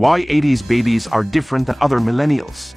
Why 80s babies are different than other millennials.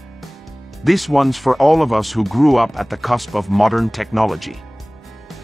This one's for all of us who grew up at the cusp of modern technology.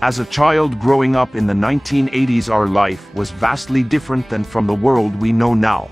As a child growing up in the 1980s our life was vastly different than from the world we know now.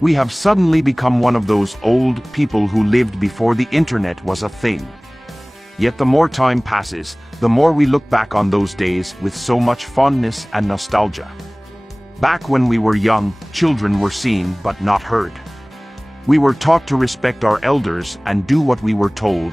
We have suddenly become one of those old people who lived before the internet was a thing. Yet the more time passes, the more we look back on those days with so much fondness and nostalgia. Back when we were young, children were seen but not heard. We were taught to respect our elders and do what we were told.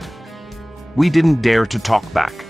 We didn't dare to talk back.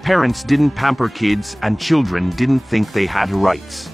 Parents didn't pamper kids and children didn't think they had rights.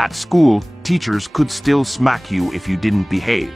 At school, teachers could still smack you if you didn't behave.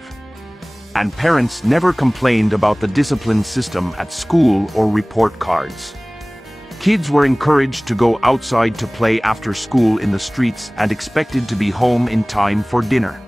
And parents never complained about the discipline system at school or report cards. Kids were encouraged to go outside to play after school in the streets and expected to be home in time for dinner.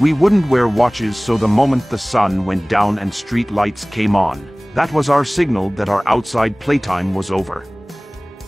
We wouldn't wear watches so the moment the sun went down and street lights came on, that was our signal that our outside playtime was over.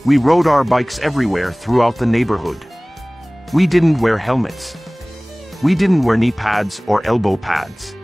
We rode our bikes everywhere throughout the neighborhood. We didn't wear helmets. We didn't wear knee pads or elbow pads.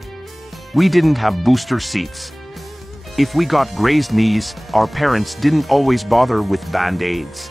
We didn't have booster seats. If we got grazed knees, our parents didn't always bother with band-aids.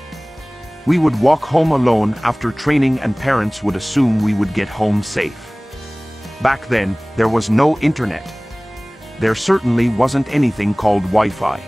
We would walk home alone after training and parents would assume we would get home safe. Back then, there was no internet. There certainly wasn't anything called Wi-Fi.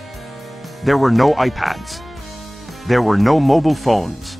There were no iPads. There were no mobile phones.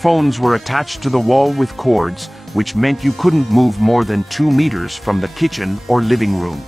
Phones were attached to the wall with cords, which meant you couldn't move more than two meters from the kitchen or living room.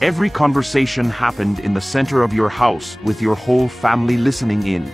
Every conversation happened in the center of your house with your whole family listening in.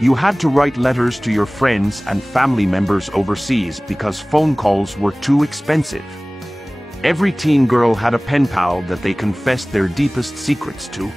You had to write letters to your friends and family members overseas because phone calls were too expensive. Every teen girl had a pen pal that they confessed their deepest secrets to.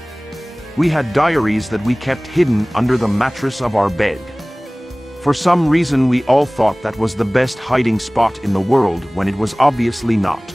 We had diaries that we kept hidden under the mattress of our bed. For some reason we all thought that was the best hiding spot in the world when it was obviously not.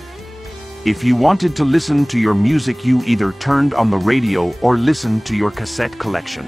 If you wanted to listen to your music you either turned on the radio or listened to your cassette collection.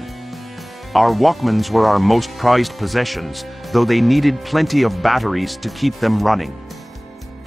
Our Walkmans were our most prized possessions, though they needed plenty of batteries to keep them running.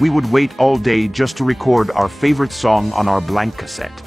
We would wait all day just to record our favorite song on our blank cassette.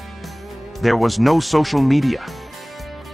There was no social media.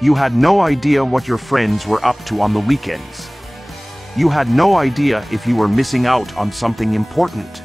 You had no idea what your friends were up to on the weekends. You had no idea if you were missing out on something important.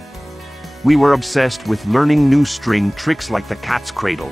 We were obsessed with learning new string tricks like the cat's cradle,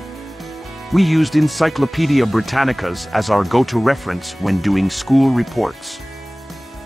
we used Encyclopedia Britannicas as our go-to reference when doing school reports.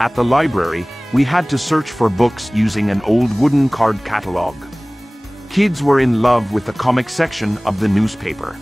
At the library, we had to search for books using an old wooden card catalog. Kids were in love with the comic section of the newspaper.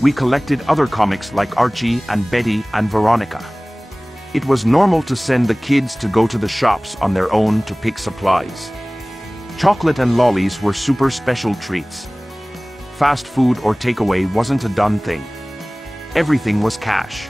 We collected other comics like Archie and Betty and Veronica. It was normal to send the kids to go to the shops on their own to pick supplies. Chocolate and lollies were super special treats fast food or takeaway wasn't a done thing. Everything was cash.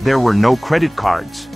There were no credit cards.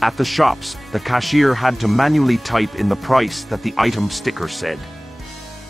At the shops, the cashier had to manually type in the price that the item sticker said.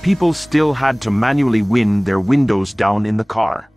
People still had to manually win their windows down in the car.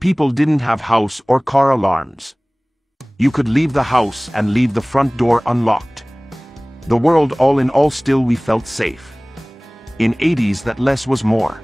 People didn't have house or car alarms. You could leave the house and leave the front door unlocked. The world all in all still we felt safe. In 80s that less was more.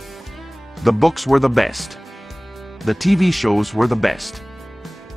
The books were the best. The TV shows were the best.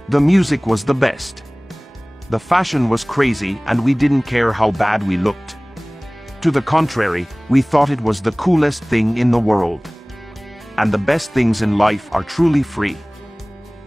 The music was the best. The fashion was crazy and we didn't care how bad we looked. To the contrary, we thought it was the coolest thing in the world. And the best things in life are truly free.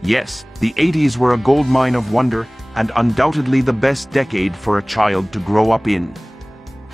Yes, the 80s were a goldmine of wonder and undoubtedly the best decade for a child to grow up in.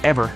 Ever.